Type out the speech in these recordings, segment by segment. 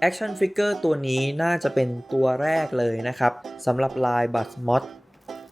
แอคชั่นฟิกเกอร์ตัวนี้น่าจะเป็นตัวแรกเลยนะครับสำหรับลายบัตมอด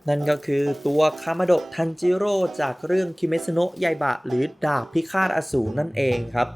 นั่นก็คือตัวคามาโดทันจิโร่จากเรื่องคิเมสโนะไยบะ หรือดาบพิฆาตอสูรนั่นเองครับ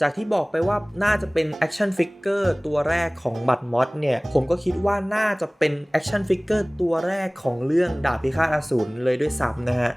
จากที่บอกไปว่าน่าจะเป็นแอคชั่นฟิกเกอร์ตัวแรกของบัตมอดเนี่ย ผมก็คิดว่าน่าจะเป็นแอคชั่นฟิกเกอร์ตัวแรกของเรื่องดาบพิฆาตอสูรเลยด้วยซ้ำนะฮะ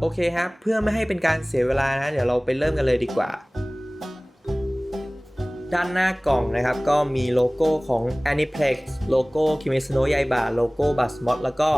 โอเคครับ เพื่อไม่ให้เป็นการเสียเวลานะ เดี๋ยวเราไปเริ่มกันเลยดีกว่า ด้านหน้ากล่องนะครับ ก็มีโลโก้ของ Aniplex โลโก้ Kimetsu no Yaiba โลโก้ b u s m o d แล้วก็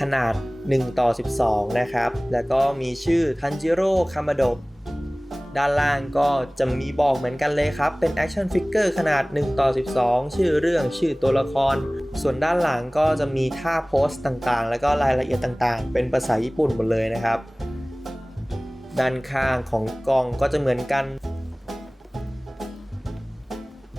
ขนาด 1 ต่อ 12 นะครับ แล้วก็มีชื่อ Tanjiro Kamado ด้านล่างก็จะมีบอกเหมือนกันเลยครับ เป็นแอคชั่นฟิกเกอร์ขนาด 1 ต่อ 12 ชื่อเรื่องชื่อตัวละคร ส่วนด้านหลังก็จะมีท่าโพสต์ต่างๆ แล้วก็รายละเอียดต่างๆ เป็นภาษาญี่ปุ่นหมดเลยนะครับ ด้านข้างของกล่องก็จะเหมือนกัน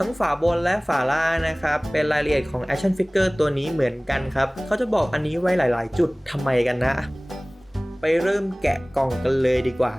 ทั้งฝาบนและฝาล่างนะครับ เป็นรายละเอียดของ Action Figure ตัวนี้เหมือนกันครับ เขาจะบอกอันนี้ไว้หลาย ๆ จุดทำไมกันนะ ไปเริ่มแกะกล่องกันเลยดีกว่า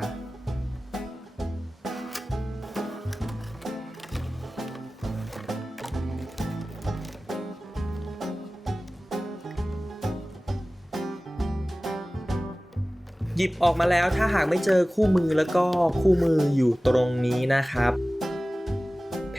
หยิบออกมาแล้วถ้าหากไม่เจอคู่มือแล้วก็คู่มืออยู่ตรงนี้นะครับ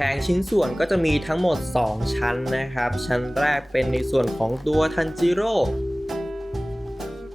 ผงชิ้นส่วนก็จะมีทั้งหมด 2 ชั้นนะครับ ชั้นแรกเป็นในส่วนของตัวทันจิโร่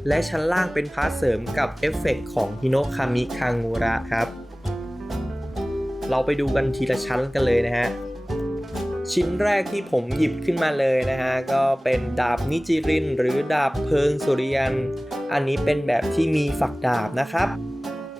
และชั้นล่างเป็นพาร์ทเสริมกับเอฟเฟกต์ของฮิโนคามิคังูระครับ เราไปดูกันทีละชั้นกันเลยนะฮะ ชิ้นแรกที่ผมหยิบขึ้นมาเลยนะฮะ ก็เป็นดาบนิจิริน หรือดาบเพลิงสุริยัน อันนี้เป็นแบบที่มีฝักดาบนะครับ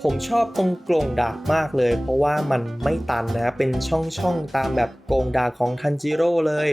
ผมชอบตรงกลงดาบมากเลย เพราะว่ามันไม่ตันนะเป็นช่องๆตามแบบกลงดาบของทันจิโร่เลย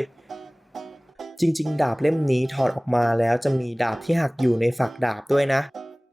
จริง ๆ ดาบเล่มนี้ถอดออกมาแล้วจะมีดาบที่หักอยู่ในฝักดาบด้วยนะ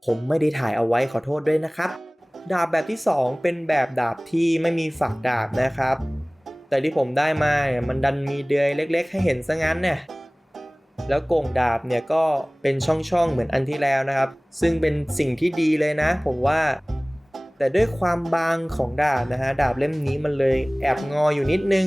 ผมไม่ได้ถ่ายเอาไว้ขอโทษด้วยนะครับ ดาบแบบที่ 2 เป็นแบบดาบที่ไม่มีฝักดาบนะครับ แต่ที่ผมได้มาเนี่ยมันดันมีเดือยเล็ก ๆ ให้เห็นซะงั้นเนี่ยแล้วโก่งดาบเนี่ยก็เป็นช่องๆเหมือนอันที่แล้วนะครับ ซึ่งเป็นสิ่งที่ดีเลยนะ ผมว่า แต่ด้วยความบางของดาบนะฮะดาบเล่มนี้มันเลยแอบงออยู่นิดนึง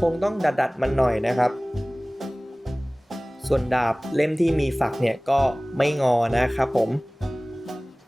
คงต้องดัดดัดมันหน่อยนะครับ ส่วนดาบเล่มที่มีฝักเนี่ยก็ไม่งอนะครับผม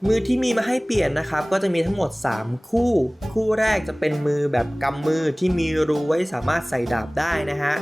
มือที่มีมาให้เปลี่ยนนะครับก็จะมีทั้งหมด 3 คู่ คู่แรกจะเป็นมือแบบกำมือที่มีรูไว้สามารถใส่ดาบได้นะฮะ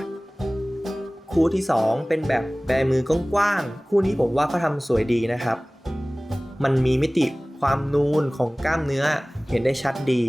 คู่ที่ 2 เป็นแบบแบมือกว้างๆคู่นี้ผมว่าเขาทำสวยดีนะครับ มันมีมิติ ความนูนของกล้ามเนื้อเห็นได้ชัดดี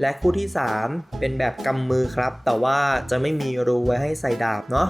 และคู่ที่ 3 เป็นแบบกำมือครับ แต่ว่าจะไม่มีรูไว้ให้ใส่ดาบเนาะ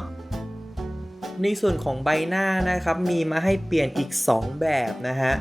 ในส่วนของใบหน้านะครับ มีมาให้เปลี่ยนอีก 2 แบบนะฮะ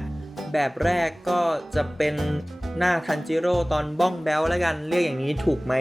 แบบแรกก็จะเป็นหน้าทันจิโร่ตอนบ้องแบลแล้วกันเรียกอย่างนี้ถูกไหม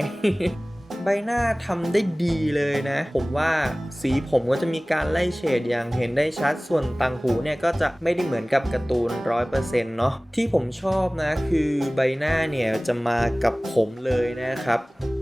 ใบหน้าทำได้ดีเลยนะ ผมว่าสีผมก็จะมีการไล่เฉดอย่างเห็นได้ชัดส่วนต่างหูเนี่ยก็จะไม่ได้เหมือนกับการ์ตูน 100%เนาะที่ผมชอบนะคือใบหน้าเนี่ยจะมากับผมเลยนะครับ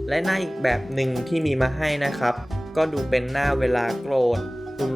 และหน้าอีกแบบหนึ่งที่มีมาให้นะครับ ก็ดูเป็นหน้าเวลาโกรธ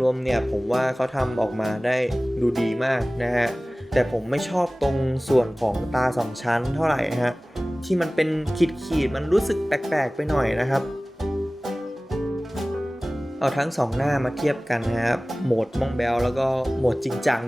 รวมๆเนี่ยผมว่าเขาทำออกมาได้ดูดีมากนะฮะ แต่ผมไม่ชอบตรงส่วนของตาสองชั้นเท่าไหร่ฮะที่มันเป็นขีดขีดมันรู้สึกแปลกๆไปหน่อยนะครับ เอาทั้งสองหน้ามาเทียบกันนะครับโหมดมองแบลแล้วก็โหมดจริงจัง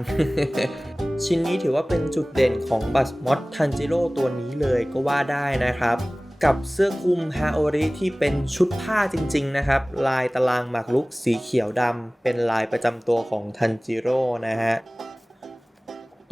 ชิ้นนี้ถือว่าเป็นจุดเด่นของบัสมอ t ทันจิโร่ตัวนี้เลยก็ว่าได้นะครับกับเสื้อคลุมฮาโอริที่เป็นชุดผ้าจริงๆนะครับ ลายตารางหมากรุกสีเขียวดำเป็นลายประจำตัวของทันจิโร่นะฮะ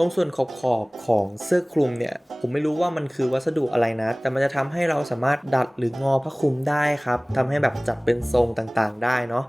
ตรงส่วนขอบขอบของเสื้อคลุมเนี่ย ผมไม่รู้ว่ามันคือวัสดุอะไรนะ แต่มันจะทำให้เราสามารถดัดหรืองอผ้าคลุมได้ครับทำให้แบบจัดเป็นทรงต่างๆ ได้เนาะ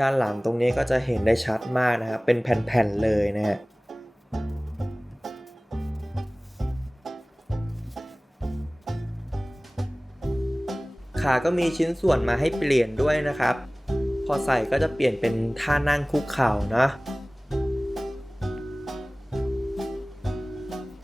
ด้านหลังตรงนี้ก็จะเห็นได้ชัดมากนะครับ เป็นแผ่นๆเลยนะฮะขาก็มีชิ้นส่วนมาให้เปลี่ยนด้วยนะครับ พอใส่ก็จะเปลี่ยนเป็นท่านั่งคุกเข่านะ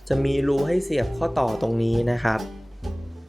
จะมีรูให้เสียบข้อต่อตรงนี้นะครับ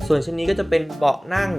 ส่วนชิ้นนี้ก็จะเป็นเบาะนั่ง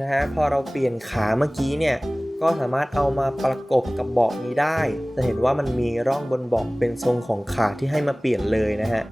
นะฮะพอเราเปลี่ยนขาเมื่อกี้เนี่ยก็สามารถเอามาประกบกับเบาะนี้ได้ จะเห็นว่ามันมีร่องบนเบาะเป็นทรงของขาที่ให้มาเปลี่ยนเลยนะฮะ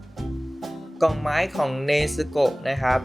กล่องไม้ของเนสโกะนะครับ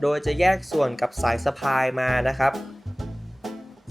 โดยจะแยกส่วนกับสายสะพายมานะครับ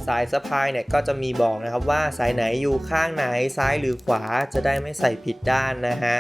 สายสะพายเนี่ยก็จะมีบอกนะครับว่าสายไหนอยู่ข้างไหนซ้ายหรือขวาจะได้ไม่ใส่ผิดด้านนะฮะ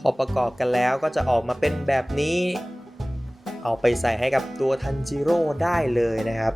พอประกอบกันแล้วก็จะออกมาเป็นแบบนี้ เอาไปใส่ให้กับตัวทันจิโร่ได้เลยนะครับ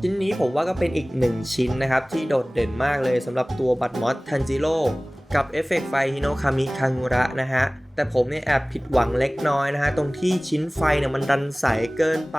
ชิ้นนี้ผมว่าก็เป็นอีกหนึ่งชิ้นนะครับ ที่โดดเด่นมากเลยสำหรับตัวบัตรมอสทันจิโร่กับเอฟเฟกต์ไฟฮิโนคามิคังุระนะฮะ แต่ผมเนี่ยแอบผิดหวังเล็กน้อยนะฮะ ตรงที่ชิ้นไฟเนี่ยมันดันใสเกินไป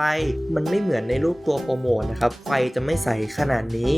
มันไม่เหมือนในรูปตัวโปรโมทนะครับ ไฟจะไม่ใสขนาดนี้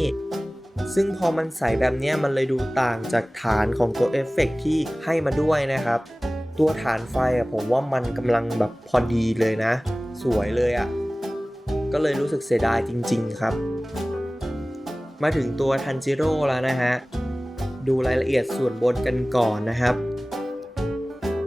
ซึ่งพอมันใสแบบนี้มันเลยดูต่างจากฐานของตัวเอฟเฟกต์ที่ให้มาด้วยนะครับ ตัวฐานไฟอะผมว่ามันกำลังแบบพอดีเลยนะ สวยเลยอะก็เลยรู้สึกเสียดายจริง ๆ ครับ มาถึงตัวทันจิโร่แล้วนะฮะ ดูรายละเอียดส่วนบนกันก่อนนะครับ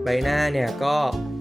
ใบหน้าเนี่ยก็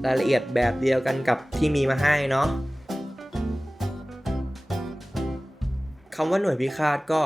รายละเอียดแบบเดียวกันกับที่มีมาให้เนาะคำว่าหน่วยพิฆาตก็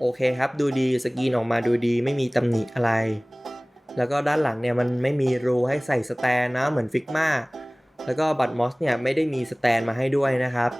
โอเคครับ ดูดีสกรีนออกมาดูดีไม่มีตำหนิอะไร แล้วก็ด้านหลังเนี่ยมันไม่มีรูให้ใส่สแตนนะเหมือนฟิกมาแล้วก็บัตรมอสเนี่ยไม่ได้มีสแตนมาให้ด้วยนะครับ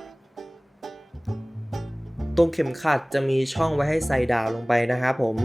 ตรงเข็มขัดจะมีช่องไว้ให้ใส่ดาวลงไปนะครับผม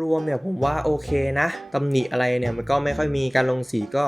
รวมๆเนี่ยผมว่าโอเคนะตำหนิอะไรเนี่ยมันก็ไม่ค่อยมีการลงสีก็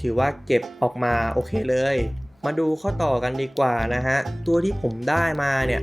ถือว่าเก็บออกมาโอเคเลย มาดูข้อต่อกันดีกว่านะฮะตัวที่ผมได้มาเนี่ย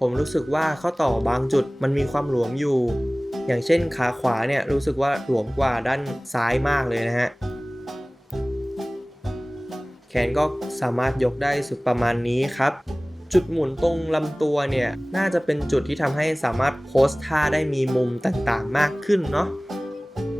ผมรู้สึกว่าข้อต่อบางจุดมันมีความหลวมอยู่ อย่างเช่นขาขวาเนี่ยรู้สึกว่าหลวมกว่าด้านซ้ายมากเลยนะฮะ แขนก็สามารถยกได้สุดประมาณนี้ครับ จุดหมุนตรงลำตัวเนี่ยน่าจะเป็นจุดที่ทำให้สามารถโพสท่าได้มีมุมต่างๆมากขึ้นเนาะ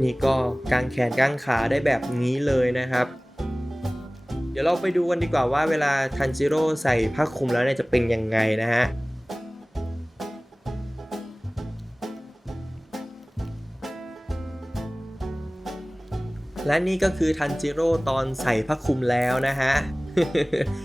นี่ก็กางแขนกางขาได้แบบนี้เลยนะครับเดี๋ยวเราไปดูกันดีกว่าว่าเวลาทันจิโร่ใส่ผ้าคลุมแล้วเนี่ยจะเป็นยังไงนะฮะ และนี่ก็คือทันจิโร่ตอนใส่ผ้าคลุมแล้วนะฮะ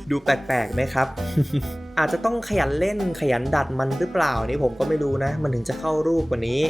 ดูแปลกๆไหมครับ อาจจะต้องขยันเล่นขยันดัดมันหรือเปล่านี่ผมก็ไม่รู้นะ มันถึงจะเข้ารูปกว่านี้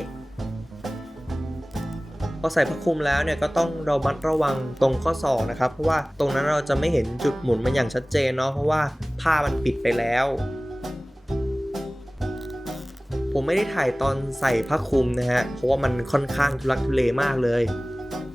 พอใส่ผ้าคลุมแล้วเนี่ยก็ต้องเรามัดระวังตรงข้อศอกนะครับ เพราะว่าตรงนั้นเราจะไม่เห็นจุดหมุนมันอย่างชัดเจนเนาะเพราะว่าผ้ามันปิดไปแล้ว ผมไม่ได้ถ่ายตอนใส่ผ้าคลุมนะฮะเพราะว่ามันค่อนข้างทุลักทุเลมากเลย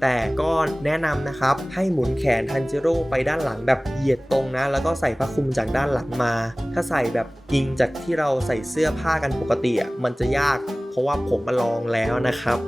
แต่ก็แนะนำนะครับ ให้หมุนแขนทันจิโร่ไปด้านหลังแบบเหยียดตรงนะ แล้วก็ใส่ผ้าคลุมจากด้านหลังมา ถ้าใส่แบบยิงจากที่เราใส่เสื้อผ้ากันปกติอะมันจะยากเพราะว่าผมมาลองแล้วนะครับ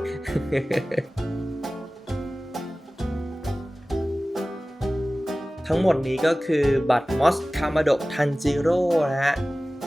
ทั้งหมดนี้ก็คือบัตรมอสคามาโดทันจิโร่นะฮะ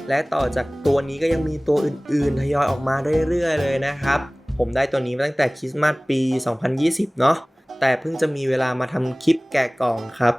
และต่อจากตัวนี้ก็ยังมีตัวอื่นๆ ทยอยออกมาเรื่อยๆ เลยนะครับ ผมได้ตัวนี้มาตั้งแต่คริสต์มาสปี 2020 เนาะแต่เพิ่งจะมีเวลามาทำคลิปแกะกล่องครับ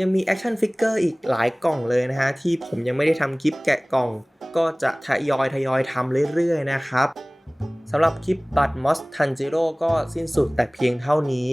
ยังมีแอคชั่นฟิกเกอร์อีกหลายกล่องเลยนะฮะ ที่ผมยังไม่ได้ทำคลิปแกะกล่อง ก็จะทยอยทยอยทำเรื่อยๆ นะครับสำหรับคลิปบัตมอสทันจิโร่ก็สิ้นสุดแต่เพียงเท่านี้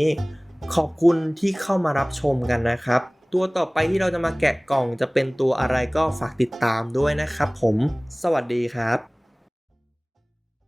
ขอบคุณที่เข้ามารับชมกันนะครับ ตัวต่อไปที่เราจะมาแกะกล่องจะเป็นตัวอะไรก็ฝากติดตามด้วยนะครับผม สวัสดีครับ